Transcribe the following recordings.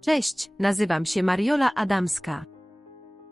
Cześć, nazywam się Mariola Adamska.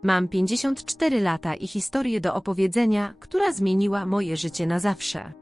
Mam 54 lata i historię do opowiedzenia, która zmieniła moje życie na zawsze.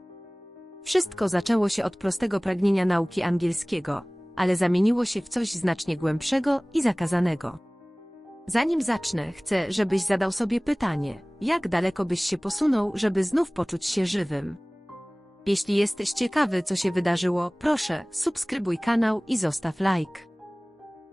Wszystko zaczęło się od prostego pragnienia nauki angielskiego, ale zamieniło się w coś znacznie głębszego i zakazanego. Zanim zacznę, chcę, żebyś zadał sobie pytanie, jak daleko byś się posunął, żeby znów poczuć się żywym. Jeśli jesteś ciekawy, co się wydarzyło, proszę, subskrybuj kanał i zostaw like.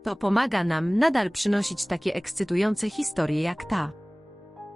To pomaga nam nadal przynosić takie ekscytujące historie jak ta.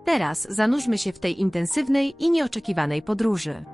Teraz zanurzmy się w tej intensywnej i nieoczekiwanej podróży.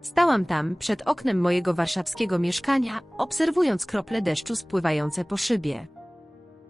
Stałam tam, przed oknem mojego warszawskiego mieszkania, obserwując krople deszczu spływające po szybie.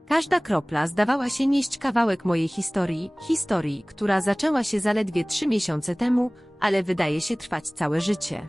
Każda kropla zdawała się nieść kawałek mojej historii, historii, która zaczęła się zaledwie trzy miesiące temu, ale wydaje się trwać całe życie.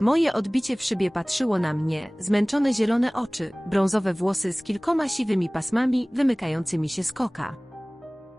Moje odbicie w szybie patrzyło na mnie, zmęczone zielone oczy, brązowe włosy z kilkoma siwymi pasmami wymykającymi się z koka.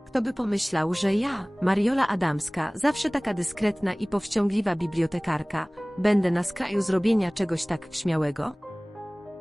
Kto by pomyślał, że ja, Mariola Adamska, zawsze taka dyskretna i powściągliwa bibliotekarka, będę na skraju zrobienia czegoś tak śmiałego?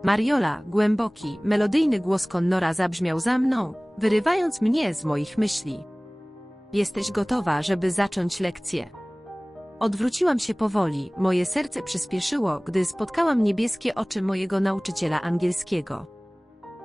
Mariola, głęboki, melodyjny głos Connora zabrzmiał za mną, wyrywając mnie z moich myśli. Jesteś gotowa, żeby zacząć lekcję. Odwróciłam się powoli, moje serce przyspieszyło, gdy spotkałam niebieskie oczy mojego nauczyciela angielskiego.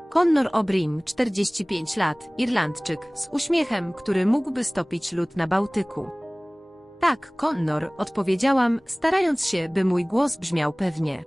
Connor O'Brien, 45 lat, Irlandczyk, z uśmiechem, który mógłby stopić lód na Bałtyku. Tak, Connor, odpowiedziałam, starając się, by mój głos brzmiał pewnie.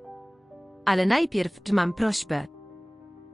Ale najpierw mam prośbę.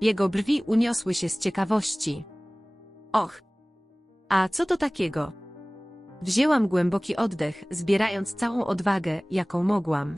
Jego brwi uniosły się z ciekawości. Och! A co to takiego? Wzięłam głęboki oddech, zbierając całą odwagę, jaką mogłam.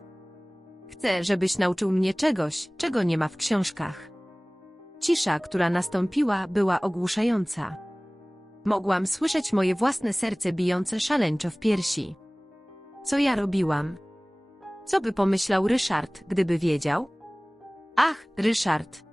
Chcę, żebyś nauczył mnie czegoś, czego nie ma w książkach. Cisza, która nastąpiła, była ogłuszająca. Mogłam słyszeć moje własne serce bijące szaleńczo w piersi. Co ja robiłam? Co by pomyślał Ryszard, gdyby wiedział? Ach, Ryszard.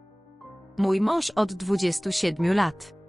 Mój mąż od 27 lat.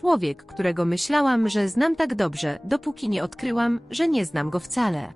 Człowiek, którego myślałam, że znam tak dobrze, dopóki nie odkryłam, że nie znam go wcale.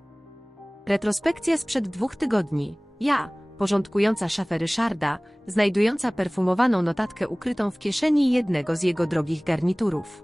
Retrospekcja sprzed dwóch tygodni. Ja, porządkująca szafę Ryszarda, znajdująca perfumowaną notatkę ukrytą w kieszeni jednego z jego drogich garniturów.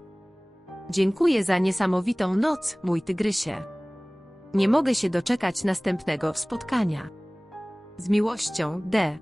Dziękuję za niesamowitą noc, mój tygrysie. Nie mogę się doczekać następnego spotkania. Z miłością, D.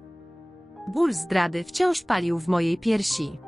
Ból zdrady wciąż palił w mojej piersi.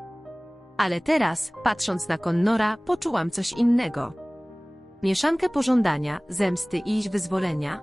Ale teraz, patrząc na Connora, poczułam coś innego. Mieszankę pożądania, zemsty i wyzwolenia.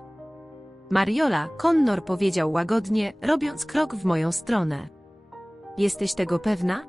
Mariola, Connor powiedział łagodnie, robiąc krok w moją stronę. Jesteś tego pewna?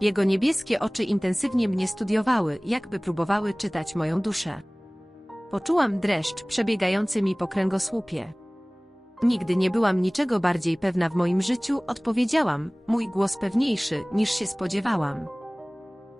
Jego niebieskie oczy intensywnie mnie studiowały, jakby próbowały czytać moją duszę. Poczułam dreszcz przebiegający mi po kręgosłupie. Nigdy nie byłam niczego bardziej pewna w moim życiu, odpowiedziałam, mój głos pewniejszy, niż się spodziewałam.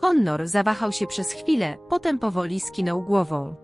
Connor zawahał się przez chwilę, potem powoli skinął głową.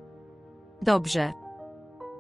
Dobrze.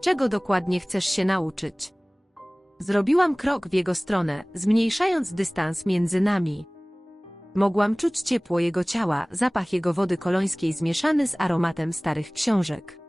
Czego dokładnie chcesz się nauczyć? Zrobiłam krok w jego stronę, zmniejszając dystans między nami. Mogłam czuć ciepło jego ciała, zapach jego wody kolońskiej zmieszany z aromatem starych książek.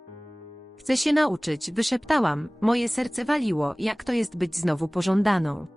Chcę się nauczyć, wyszeptałam, moje serce waliło, jak to jest być znowu pożądaną.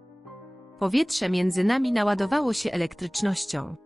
Powietrze między nami naładowało się elektrycznością.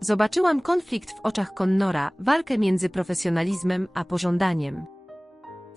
Zobaczyłam konflikt w oczach Connora, walkę między profesjonalizmem a pożądaniem.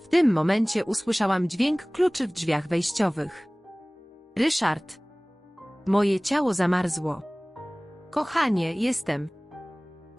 W tym momencie usłyszałam dźwięk kluczy w drzwiach wejściowych. Ryszard. Moje ciało zamarzło. Kochanie, jestem.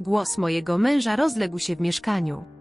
Głos mojego męża rozległ się w mieszkaniu.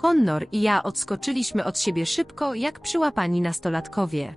Connor i ja odskoczyliśmy od siebie szybko, jak przyłapani nastolatkowie.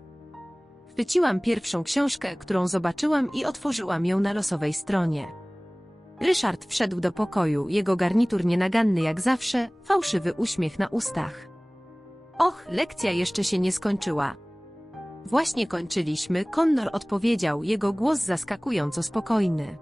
Chwyciłam pierwszą książkę, którą zobaczyłam i otworzyłam ją na losowej stronie. Ryszard wszedł do pokoju, jego garnitur nienaganny jak zawsze, fałszywy uśmiech na ustach. Och, lekcja jeszcze się nie skończyła. Właśnie kończyliśmy, Connor odpowiedział, jego głos zaskakująco spokojny.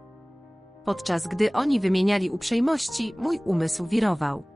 Podczas gdy oni wymieniali uprzejmości, mój umysł wirował.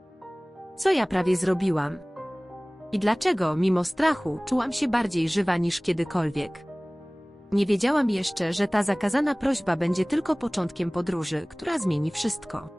Co ja prawie zrobiłam? I dlaczego, mimo strachu, czułam się bardziej żywa niż kiedykolwiek? Nie wiedziałam jeszcze, że ta zakazana prośba będzie tylko początkiem podróży, która zmieni wszystko.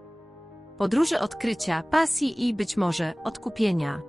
Podróży odkrycia, pasji i być może odkupienia.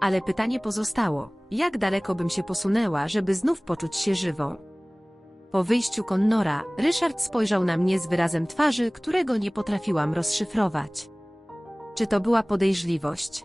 Ale pytanie pozostało: jak daleko bym się posunęła, żeby znów poczuć się żywą? Po wyjściu Connora, Ryszard spojrzał na mnie z wyrazem twarzy, którego nie potrafiłam rozszyfrować. Czy to była podejrzliwość?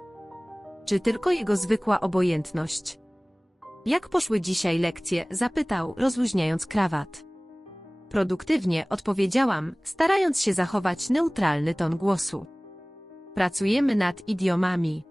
Czy tylko jego zwykła obojętność? Jak poszły dzisiaj lekcje? zapytał, rozluźniając krawat. Produktywnie odpowiedziałam, starając się zachować neutralny ton głosu. Pracujemy nad idiomami.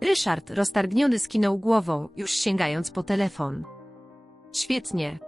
Ryszard roztargniony skinął głową, już sięgając po telefon. Świetnie.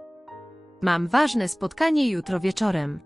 Mam ważne spotkanie jutro wieczorem.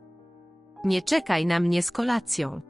Nie czekaj na mnie z kolacją.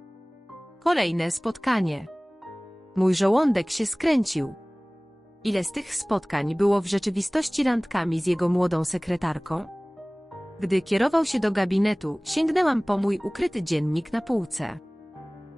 Kolejne spotkanie. Mój żołądek się skręcił. Ile z tych spotkań było w rzeczywistości randkami z jego młodą sekretarką? Gdy kierował się do gabinetu, sięgnęłam po mój ukryty dziennik na półce.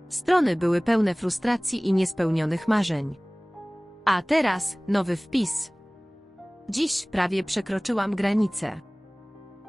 Strony były pełne frustracji i niespełnionych marzeń. A teraz nowy wpis. Dziś prawie przekroczyłam granicę.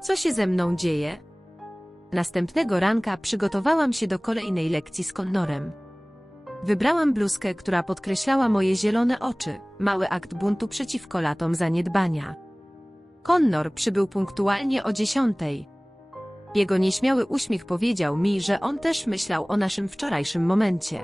Co się ze mną dzieje? Następnego ranka przygotowałam się do kolejnej lekcji z Connorem. Wybrałam bluzkę, która podkreślała moje zielone oczy, mały akt buntu przeciwko latom zaniedbania. Connor przybył punktualnie o dziesiątej. Jego nieśmiały uśmiech powiedział mi, że on też myślał o naszym wczorajszym momencie.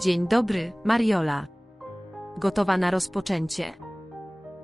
Dzień dobry, Mariola. Gotowa na rozpoczęcie?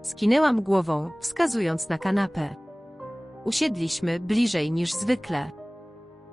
Skinęłam głową, wskazując na kanapę. Usiedliśmy bliżej niż zwykle.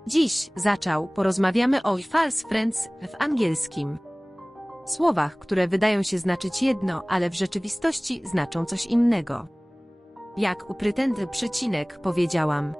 Dziś, zaczął, porozmawiamy o false friends w angielskim. Słowach, które wydają się znaczyć jedno, ale w rzeczywistości znaczą coś innego. Jak uprytęty przecinek, powiedziałam.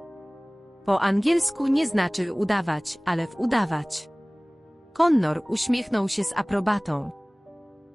Po angielsku nie znaczy udawać, ale w udawać. Connor uśmiechnął się z aprobatą.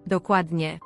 Dokładnie.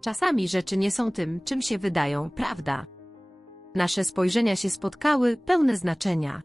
Czasami rzeczy nie są tym, czym się wydają, prawda? Nasze spojrzenia się spotkały, pełne znaczenia.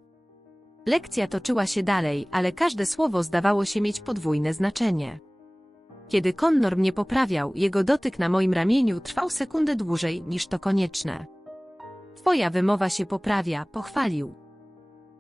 Lekcja toczyła się dalej, ale każde słowo zdawało się mieć podwójne znaczenie. Kiedy Connor mnie poprawiał, jego dotyk na moim ramieniu trwał sekundę dłużej niż to konieczne. Twoja wymowa się poprawia, pochwalił.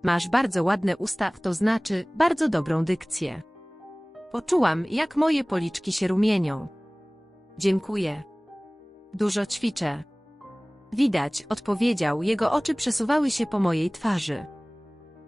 Masz bardzo ładne usta, to znaczy bardzo dobrą dykcję. Poczułam, jak moje policzki się rumienią. Dziękuję. Dużo ćwiczę. Widać, odpowiedział, jego oczy przesuwały się po mojej twarzy.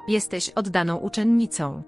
Jesteś oddaną uczennicą.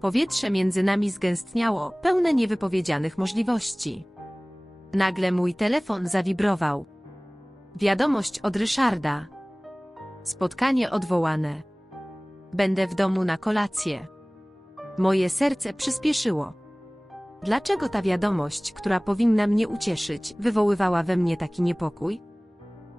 Powietrze między nami zgęstniało, pełne niewypowiedzianych możliwości. Nagle mój telefon zawibrował. Wiadomość od Ryszarda. Spotkanie odwołane. Będę w domu na kolację. Moje serce przyspieszyło. Dlaczego ta wiadomość, która powinna mnie ucieszyć, wywoływała we mnie taki niepokój?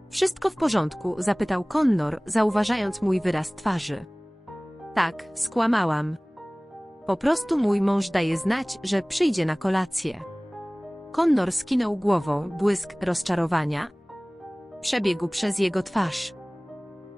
Wszystko w porządku? zapytał Connor, zauważając mój wyraz twarzy. Tak, skłamałam. Po prostu mój mąż daje znać, że przyjdzie na kolację. Connor skinął głową, błysk rozczarowania przebiegł przez jego twarz.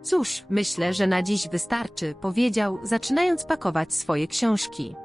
Cóż, myślę, że na dziś wystarczy, powiedział, zaczynając pakować swoje książki.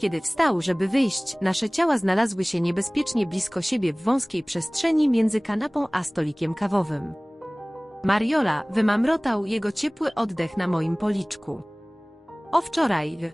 Kiedy wstał, żeby wyjść, nasze ciała znalazły się niebezpiecznie blisko siebie w wąskiej przestrzeni między kanapą a stolikiem kawowym. Mariola wymamrotał jego ciepły oddech na moim policzku. O wczoraj.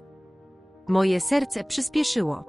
Moje serce przyspieszyło.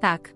Tak.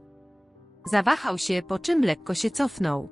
Zawahał się, po czym lekko się cofnął.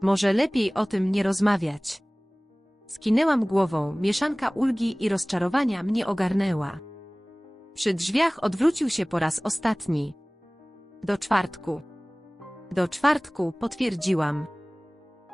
Może lepiej o tym nie rozmawiać. Skinęłam głową, mieszanka ulgi i rozczarowania mnie ogarnęła. Przy drzwiach odwrócił się po raz ostatni. Do czwartku. Do czwartku, potwierdziłam.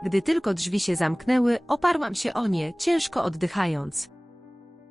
Gdy tylko drzwi się zamknęły, oparłam się o nie, ciężko oddychając.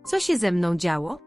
Co się ze mną działo?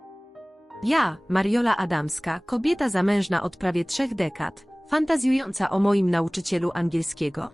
Ja, Mariola Adamska, kobieta zamężna od prawie trzech dekad, fantazjująca o moim nauczycielu angielskiego.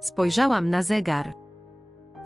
Spojrzałam na zegar.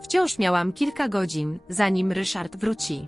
Wciąż miałam kilka godzin, zanim Ryszard wróci.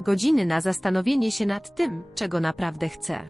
Godziny na zastanowienie się nad tym, czego naprawdę chcę.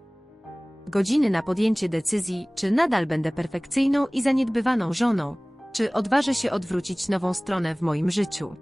Godziny na podjęcie decyzji, czy nadal będę perfekcyjną i zaniedbywaną żoną, czy odważę się odwrócić nową stronę w moim życiu.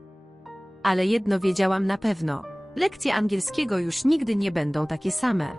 Ale jedno wiedziałam na pewno: lekcje angielskiego już nigdy nie będą takie same.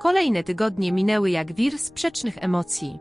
Kolejne tygodnie minęły jak wir sprzecznych emocji.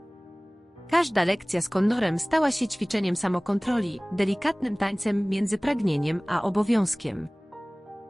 Każda lekcja z Connorem stała się ćwiczeniem samokontroli, delikatnym tańcem między pragnieniem a obowiązkiem.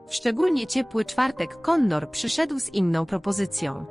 W szczególnie ciepły czwartek Connor przyszedł z inną propozycją.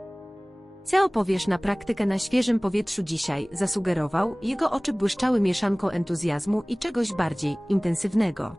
Co opowiesz na praktykę na świeżym powietrzu dzisiaj? Zasugerował, jego oczy błyszczały mieszanką entuzjazmu i czegoś bardziej intensywnego.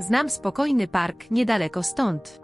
Znam spokojny park niedaleko stąd.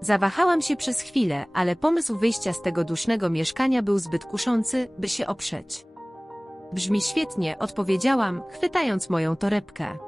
Zawahałam się przez chwilę, ale pomysł wyjścia z tego dusznego mieszkania był zbyt kuszący, by się oprzeć. Brzmi świetnie, odpowiedziałam, chwytając moją torebkę.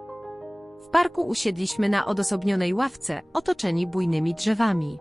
W parku usiedliśmy na odosobnionej ławce, otoczeni bujnymi drzewami.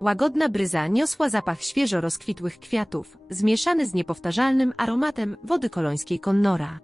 Łagodna bryza niosła zapach świeżo rozkwitłych kwiatów, zmieszany z niepowtarzalnym aromatem wody kolońskiej Connora.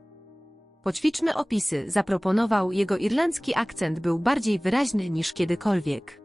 Poćwiczmy opisy, zaproponował, jego irlandzki akcent był bardziej wyraźny niż kiedykolwiek.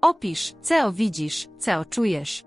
Opisz, co widzisz, co czujesz.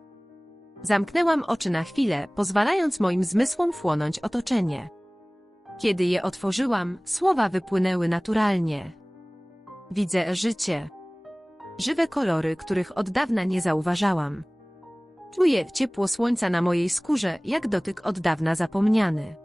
Zamknęłam oczy na chwilę, pozwalając moim zmysłom wchłonąć otoczenie. Kiedy je otworzyłam, słowa wypłynęły naturalnie. Widzę życie. Żywe kolory, których od dawna nie zauważałam. Czuję ciepło słońca na mojej skórze, jak dotyk od dawna zapomniany.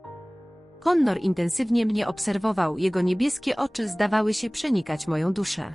Connor intensywnie mnie obserwował, jego niebieskie oczy zdawały się przenikać moją duszę.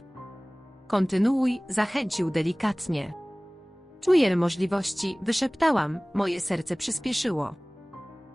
Kontynuuj, zachęcił delikatnie. Czuję możliwości, wyszeptałam, moje serce przyspieszyło.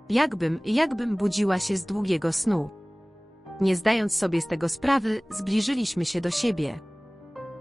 Jakbym, jakbym budziła się z długiego snu. Nie zdając sobie z tego sprawy, zbliżyliśmy się do siebie.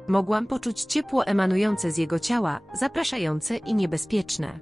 Mogłam poczuć ciepło emanujące z jego ciała, zapraszające i niebezpieczne.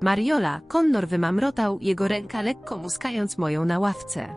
Mariola, Connor wymamrotał, jego ręka lekko muskając moją na ławce.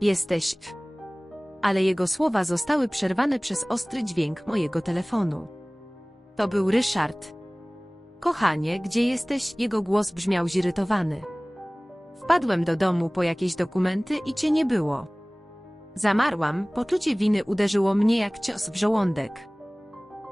Jesteś... Ale jego słowa zostały przerwane przez ostry dźwięk mojego telefonu. To był Ryszard. Kochanie, gdzie jesteś? Jego głos brzmiał zirytowany. Wpadłem do domu po jakieś dokumenty i cię nie było. Zamarłam, poczucie winy uderzyło mnie jak cios w żołądek.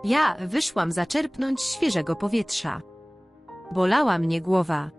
Ja wyszłam zaczerpnąć świeżego powietrza. Bolała mnie głowa.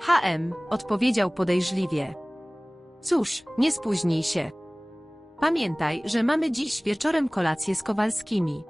HM, odpowiedział podejrzliwie. Cóż, nie spóźnij się. Pamiętaj, że mamy dziś wieczorem kolację z Kowalskimi.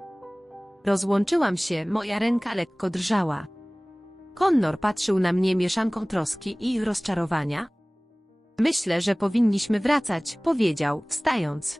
Rozłączyłam się, moja ręka lekko drżała. Connor patrzył na mnie mieszanką troski i rozczarowania. Myślę, że powinniśmy wracać, powiedział, wstając.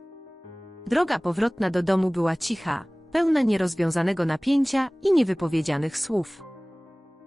Droga powrotna do domu była cicha, pełna nierozwiązanego napięcia i niewypowiedzianych słów.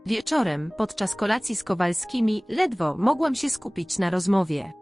Wieczorem, podczas kolacji z Kowalskimi, ledwo mogłam się skupić na rozmowie.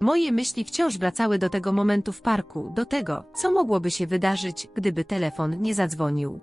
Moje myśli wciąż wracały do tego momentu w parku, do tego, co mogłoby się wydarzyć, gdyby telefon nie zadzwonił.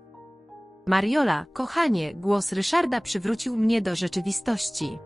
Mariola, kochanie, głos Ryszarda przywrócił mnie do rzeczywistości.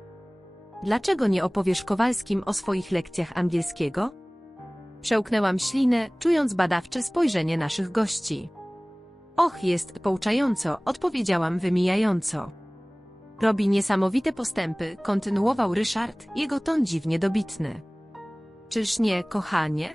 Dlaczego nie opowiesz Kowalskim o swoich lekcjach angielskiego? Przełknęłam ślinę, czując badawcze spojrzenie naszych gości. Och, jest pouczająco, odpowiedziałam wymijająco. Robi niesamowite postępy, kontynuował Ryszard, jego ton dziwnie dobitny. Czyż nie, kochanie?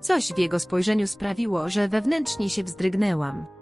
Coś w jego spojrzeniu sprawiło, że wewnętrznie się wzdrygnęłam.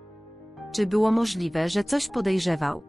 Czy było możliwe, że coś podejrzewał?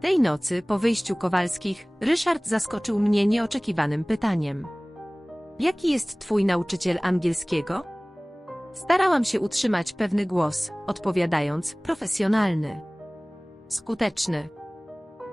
Tej nocy, po wyjściu Kowalskich, Ryszard zaskoczył mnie nieoczekiwanym pytaniem. Jaki jest twój nauczyciel angielskiego? Starałam się utrzymać pewny głos, odpowiadając, profesjonalny. Skuteczny.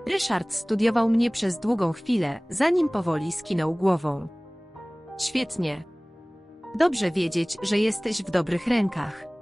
Ryszard studiował mnie przez długą chwilę, zanim powoli skinął głową. Świetnie. Dobrze wiedzieć, że jesteś w dobrych rękach.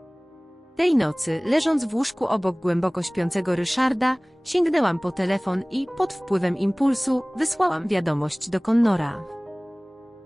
Tej nocy, leżąc w łóżku obok głęboko śpiącego Ryszarda, sięgnęłam po telefon i, pod wpływem impulsu, wysłałam wiadomość do Connora.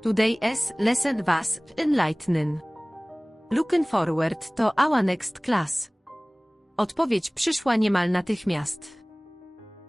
Today is lesson was enlightening. Looking forward to our next class. Odpowiedź przyszła niemal natychmiast.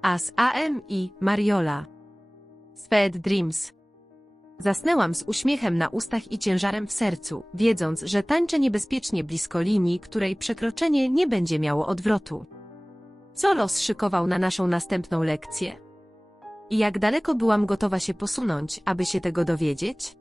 As AM i Mariola. Sweet Dreams. Zasnęłam z uśmiechem na ustach i ciężarem w sercu, wiedząc, że tańczę niebezpiecznie blisko linii, której przekroczenie nie będzie miało odwrotu. Co los szykował na naszą następną lekcję? I jak daleko byłam gotowa się posunąć, aby się tego dowiedzieć?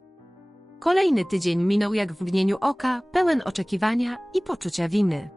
Kolejny tydzień minął jak w mgnieniu oka, pełen oczekiwania i poczucia winy.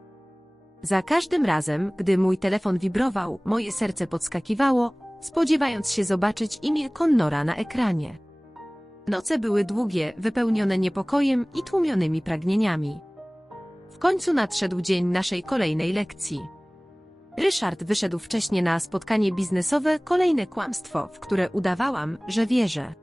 Za każdym razem, gdy mój telefon wibrował, moje serce podskakiwało, spodziewając się zobaczyć imię Connora na ekranie. Noce były długie, wypełnione niepokojem i tłumionymi pragnieniami. W końcu nadszedł dzień naszej kolejnej lekcji. Ryszard wyszedł wcześnie na spotkanie biznesowe, kolejne kłamstwo, w które udawałam, że wierzę.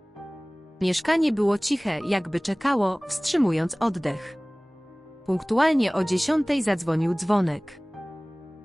Mieszkanie było ciche, jakby czekało, wstrzymując oddech. Punktualnie o dziesiątej zadzwonił dzwonek.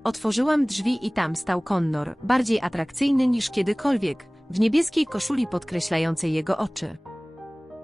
Otworzyłam drzwi i tam stał Connor, bardziej atrakcyjny niż kiedykolwiek, w niebieskiej koszuli podkreślającej jego oczy.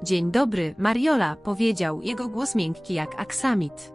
Dzień dobry, Mariola, powiedział, jego głos miękki jak aksamit.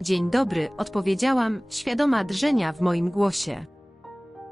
Dzień dobry, odpowiedziałam, świadoma drżenia w moim głosie.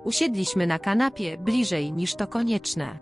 Usiedliśmy na kanapie, bliżej niż to konieczne.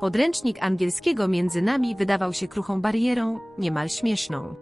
Podręcznik angielskiego między nami wydawał się kruchą barierą, niemal śmieszną.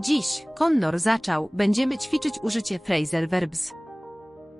Dziś, Connor zaczął, będziemy ćwiczyć użycie phrasal verbs.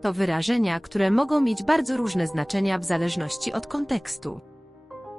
To wyrażenia, które mogą mieć bardzo różne znaczenia w zależności od kontekstu.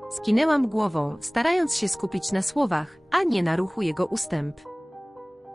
Skinęłam głową, starając się skupić na słowach, a nie na ruchu jego ustęp.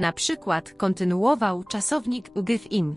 Na przykład kontynuował czasownik give in.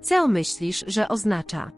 Co myślisz, że oznacza?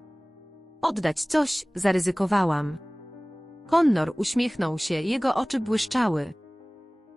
Oddać coś, zaryzykowałam. Connor uśmiechnął się, jego oczy błyszczały.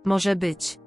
Może być.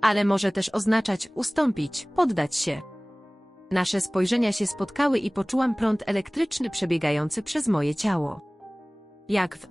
Ale może też oznaczać ustąpić, poddać się. Nasze spojrzenia się spotkały i poczułam prąd elektryczny przebiegający przez moje ciało. Jak w...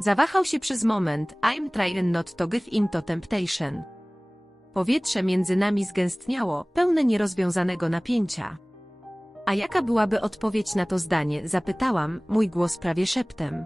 Zawahał się przez moment, I'm trying not to give in to temptation. Powietrze między nami zgęstniało, pełne nierozwiązanego napięcia. A jaka byłaby odpowiedź na to zdanie, zapytałam, mój głos prawie szeptem.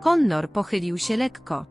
Connor pochylił się lekko.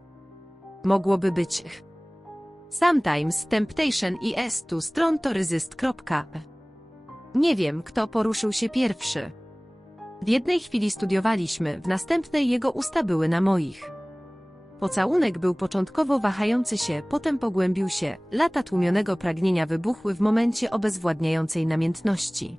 Mogłoby być ch. Sometimes temptation is too strong to resist. Nie wiem, kto poruszył się pierwszy. W jednej chwili studiowaliśmy, w następnej jego usta były na moich. Pocałunek był początkowo wahający się, potem pogłębił się, lata tłumionego pragnienia wybuchły w momencie obezwładniającej namiętności.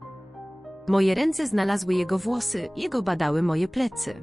Moje ręce znalazły jego włosy, jego badały moje plecy.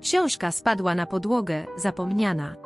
Książka spadła na podłogę, zapomniana.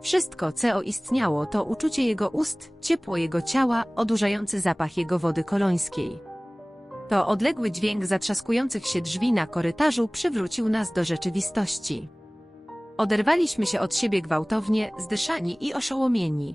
Wszystko, co istniało, to uczucie jego ust, ciepło jego ciała, odurzający zapach jego wody kolońskiej. To odległy dźwięk zatrzaskujących się drzwi na korytarzu przywrócił nas do rzeczywistości. Oderwaliśmy się od siebie gwałtownie, zdyszani i oszołomieni.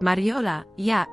Mariola, ja.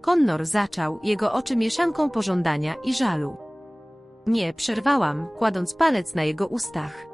Connor zaczął, jego oczy mieszanką pożądania i żalu. Nie, przerwałam, kładąc palec na jego ustach.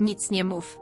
Nic nie mów.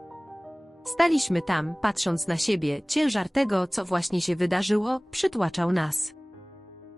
Staliśmy tam, patrząc na siebie, ciężar tego, co właśnie się wydarzyło, przytłaczał nas.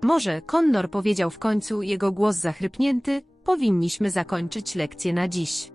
Może Connor powiedział w końcu, jego głos zachrypnięty, powinniśmy zakończyć lekcję na dziś.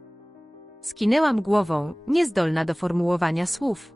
Skinęłam głową, niezdolna do formułowania słów.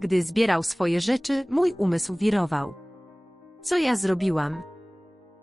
Gdy zbierał swoje rzeczy, mój umysł wirował. Co ja zrobiłam?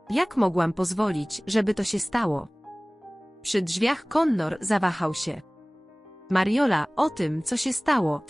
Jak mogłam pozwolić, żeby to się stało? Przy drzwiach Connor zawahał się. Mariola, o tym, co się stało.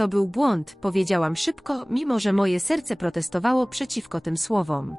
To był błąd, powiedziałam szybko, mimo że moje serce protestowało przeciwko tym słowom.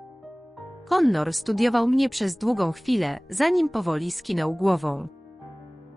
Connor studiował mnie przez długą chwilę, zanim powoli skinął głową.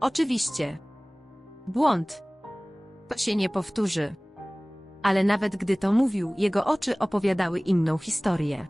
Oczywiście. Błąd. To się nie powtórzy. Ale nawet gdy to mówił, jego oczy opowiadały inną historię.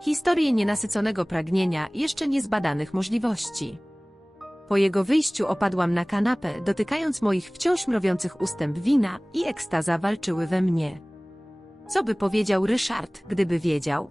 Historię nienasyconego pragnienia, jeszcze niezbadanych możliwości. Po jego wyjściu opadłam na kanapę, dotykając moich wciąż mrowiących ustęp wina i ekstaza walczyły we mnie. Co by powiedział Ryszard, gdyby wiedział?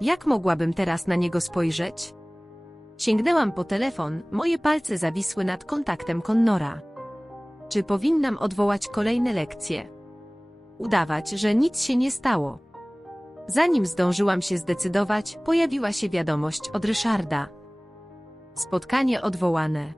Jak mogłabym teraz na niego spojrzeć? Sięgnęłam po telefon, moje palce zawisły nad kontaktem Connora. Czy powinnam odwołać kolejne lekcje? Udawać, że nic się nie stało. Zanim zdążyłam się zdecydować, pojawiła się wiadomość od Ryszarda. Spotkanie odwołane.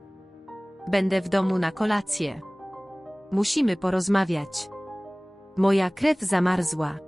Będę w domu na kolację. Musimy porozmawiać. Moja krew zamarzła.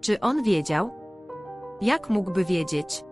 Czy on wiedział? Jak mógłby wiedzieć?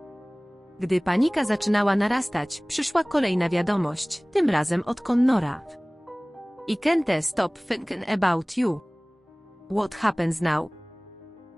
Gdy panika zaczynała narastać, przyszła kolejna wiadomość, tym razem od Connora. I can't stop thinking about you. What happens now?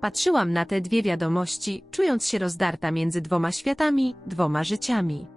Patrzyłam na te dwie wiadomości, czując się rozdarta między dwoma światami, dwoma życiami.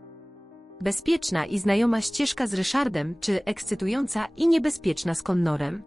Bezpieczna i znajoma ścieżka z Ryszardem, czy ekscytująca i niebezpieczna z Connorem?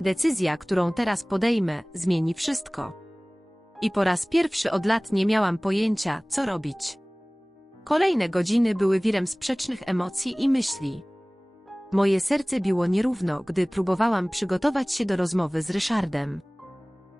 Decyzja, którą teraz podejmę, zmieni wszystko. I po raz pierwszy od lat nie miałam pojęcia, co robić. Kolejne godziny były wirem sprzecznych emocji i myśli. Moje serce biło nierówno, gdy próbowałam przygotować się do rozmowy z Ryszardem.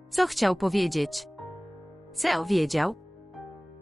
Co chciał powiedzieć? Co wiedział?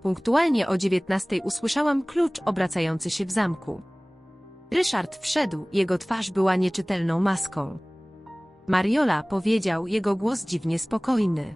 Punktualnie o dziewiętnastej usłyszałam klucz obracający się w zamku. Ryszard wszedł, jego twarz była nieczytelną maską. Mariola powiedział, jego głos dziwnie spokojny.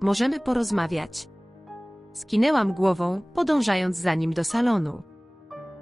Możemy porozmawiać. Skinęłam głową, podążając za nim do salonu.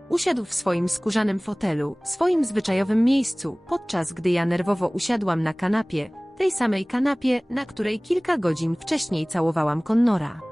Usiadł w swoim skórzanym fotelu, swoim zwyczajowym miejscu, podczas gdy ja nerwowo usiadłam na kanapie, tej samej kanapie, na której kilka godzin wcześniej całowałam Connora.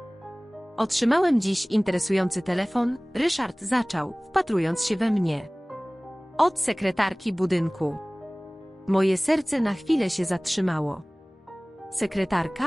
Otrzymałem dziś interesujący telefon, Ryszard zaczął, wpatrując się we mnie. Od sekretarki budynku. Moje serce na chwilę się zatrzymało. Sekretarka?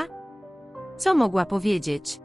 Co mogła powiedzieć?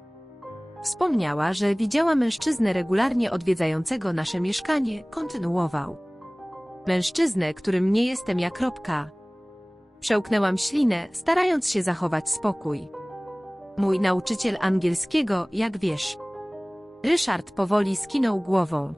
Wspomniała, że widziała mężczyznę regularnie odwiedzającego nasze mieszkanie, kontynuował. Mężczyznę, którym nie jestem jak kropka. Przełknęłam ślinę, starając się zachować spokój. Mój nauczyciel angielskiego, jak wiesz. Ryszard powoli skinął głową.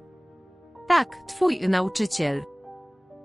Tak, twój nauczyciel.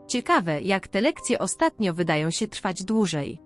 Ciekawe, jak te lekcje ostatnio wydają się trwać dłużej.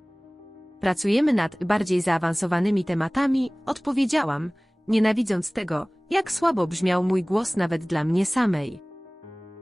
Pracujemy nad bardziej zaawansowanymi tematami, odpowiedziałam, nienawidząc tego, jak słabo brzmiał mój głos nawet dla mnie samej.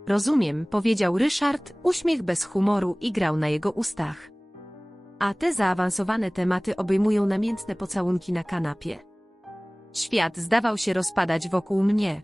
Rozumiem, powiedział Ryszard, uśmiech bez humoru igrał na jego ustach. A te zaawansowane tematy obejmują namiętne pocałunki na kanapie. Świat zdawał się rozpadać wokół mnie.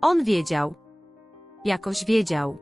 On wiedział. Jakoś wiedział.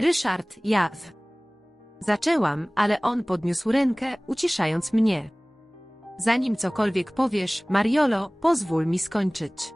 Ryszard, ja. Zaczęłam, ale on podniósł rękę, uciszając mnie. Zanim cokolwiek powiesz, Mariolo, pozwól mi skończyć.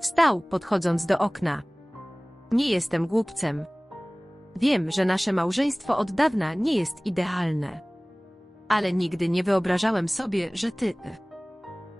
Wstał, podchodząc do okna. Nie jestem głupcem. Wiem, że nasze małżeństwo od dawna nie jest idealne. Ale nigdy nie wyobrażałem sobie, że ty.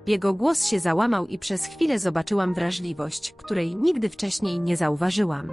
Jego głos się załamał i przez chwilę zobaczyłam wrażliwość, której nigdy wcześniej nie zauważyłam.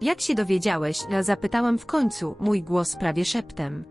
Jak się dowiedziałeś? Zapytałam w końcu, mój głos prawie szeptem.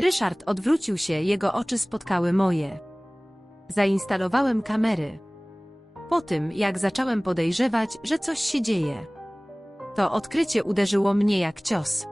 Ryszard odwrócił się, jego oczy spotkały moje. Zainstalowałem kamery. Po tym, jak zacząłem podejrzewać, że coś się dzieje. To odkrycie uderzyło mnie jak cios.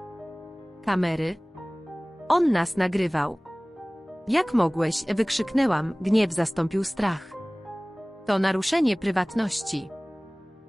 Kamery? On nas nagrywał. Jak mogłeś? wykrzyknęłam, gniew zastąpił strach. To naruszenie prywatności.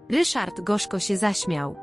Ryszard gorzko się zaśmiał.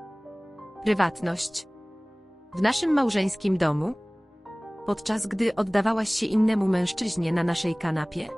Prywatność. W naszym małżeńskim domu? Podczas gdy oddawałaś się innemu mężczyźnie na naszej kanapie?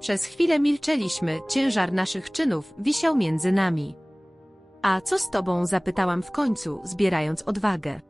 Przez chwilę milczeliśmy, ciężar naszych czynów wisiał między nami. A co z tobą? zapytałam w końcu, zbierając odwagę.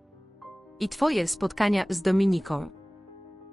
I twoje spotkania z Dominiką.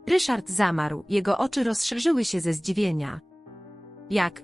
Ryszard zamarł, jego oczy rozszerzyły się ze zdziwienia. Jak?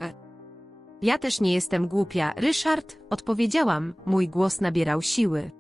Ja też nie jestem głupia, Ryszard, odpowiedziałam, mój głos nabierał siły.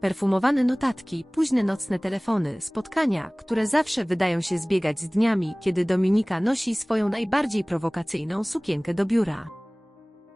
Perfumowane notatki, późne nocne telefony, spotkania, które zawsze wydają się zbiegać z dniami, kiedy Dominika nosi swoją najbardziej prowokacyjną sukienkę do biura.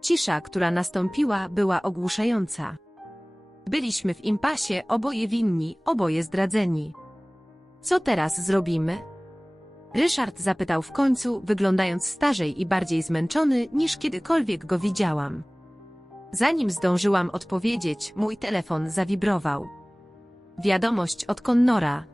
Cisza, która nastąpiła, była ogłuszająca. Byliśmy w impasie, oboje winni, oboje zdradzeni. Co teraz zrobimy? Ryszard zapytał w końcu, wyglądając starzej i bardziej zmęczony niż kiedykolwiek go widziałam. Zanim zdążyłam odpowiedzieć, mój telefon zawibrował. Wiadomość od Connora.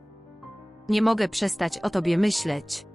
Nie mogę przestać o tobie myśleć.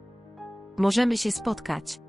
Możemy się spotkać.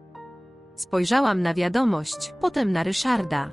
Spojrzałam na wiadomość, potem na Ryszarda.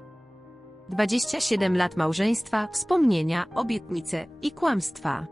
27 lat małżeństwa, wspomnienia, obietnice i kłamstwa.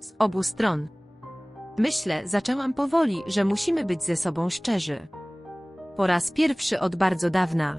Z obu stron. Myślę, zaczęłam powoli, że musimy być ze sobą szczerzy. Po raz pierwszy od bardzo dawna.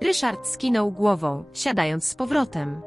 Ryszard skinął głową, siadając z powrotem.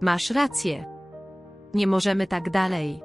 Masz rację. Nie możemy tak dalej.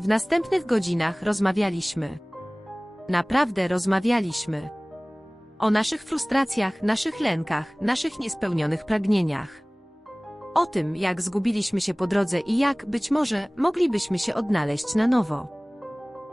W następnych godzinach rozmawialiśmy. Naprawdę rozmawialiśmy. O naszych frustracjach, naszych lękach, naszych niespełnionych pragnieniach. O tym, jak zgubiliśmy się po drodze i jak, być może, moglibyśmy się odnaleźć na nowo.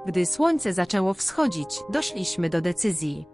Gdy słońce zaczęło wschodzić, doszliśmy do decyzji.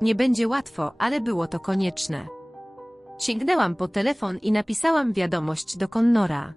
Nie będzie łatwo, ale było to konieczne. Sięgnęłam po telefon i napisałam wiadomość do Connora.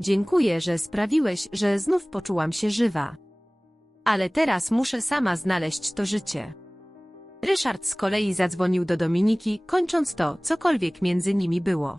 Dziękuję, że sprawiłeś, że znów poczułam się żywa. Ale teraz muszę sama znaleźć to życie. Ryszard z kolei zadzwonił do Dominiki, kończąc to, cokolwiek między nimi było.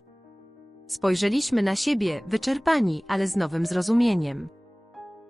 Spojrzeliśmy na siebie, wyczerpani, ale z nowym zrozumieniem.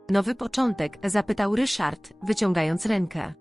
Nowy początek, zapytał Ryszard, wyciągając rękę.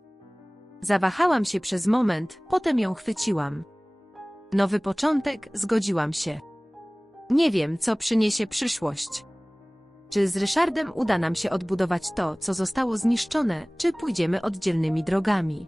Zawahałam się przez moment, potem ją chwyciłam. Nowy początek, zgodziłam się. Nie wiem, co przyniesie przyszłość. Czy z Ryszardem uda nam się odbudować to, co zostało zniszczone, czy pójdziemy oddzielnymi drogami?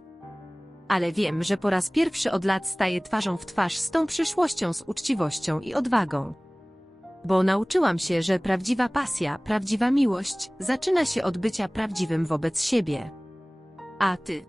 Ale wiem, że po raz pierwszy od lat staję twarzą w twarz z tą przyszłością z uczciwością i odwagą. Bo nauczyłam się, że prawdziwa pasja, prawdziwa miłość zaczyna się od bycia prawdziwym wobec siebie. A ty?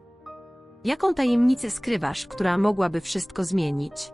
Jaką tajemnicę skrywasz, która mogłaby wszystko zmienić?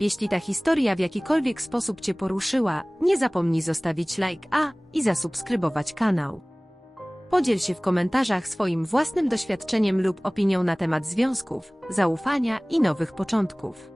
Jeśli ta historia w jakikolwiek sposób Cię poruszyła, nie zapomnij zostawić like a i zasubskrybować kanał. Podziel się w komentarzach swoim własnym doświadczeniem lub opinią na temat związków, zaufania i nowych początków.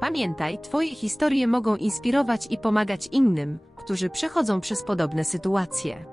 Pamiętaj, Twoje historie mogą inspirować i pomagać innym, którzy przechodzą przez podobne sytuacje.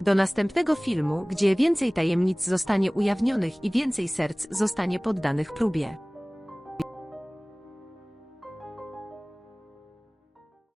Do następnego filmu, gdzie więcej tajemnic zostanie ujawnionych i więcej serc zostanie poddanych próbie.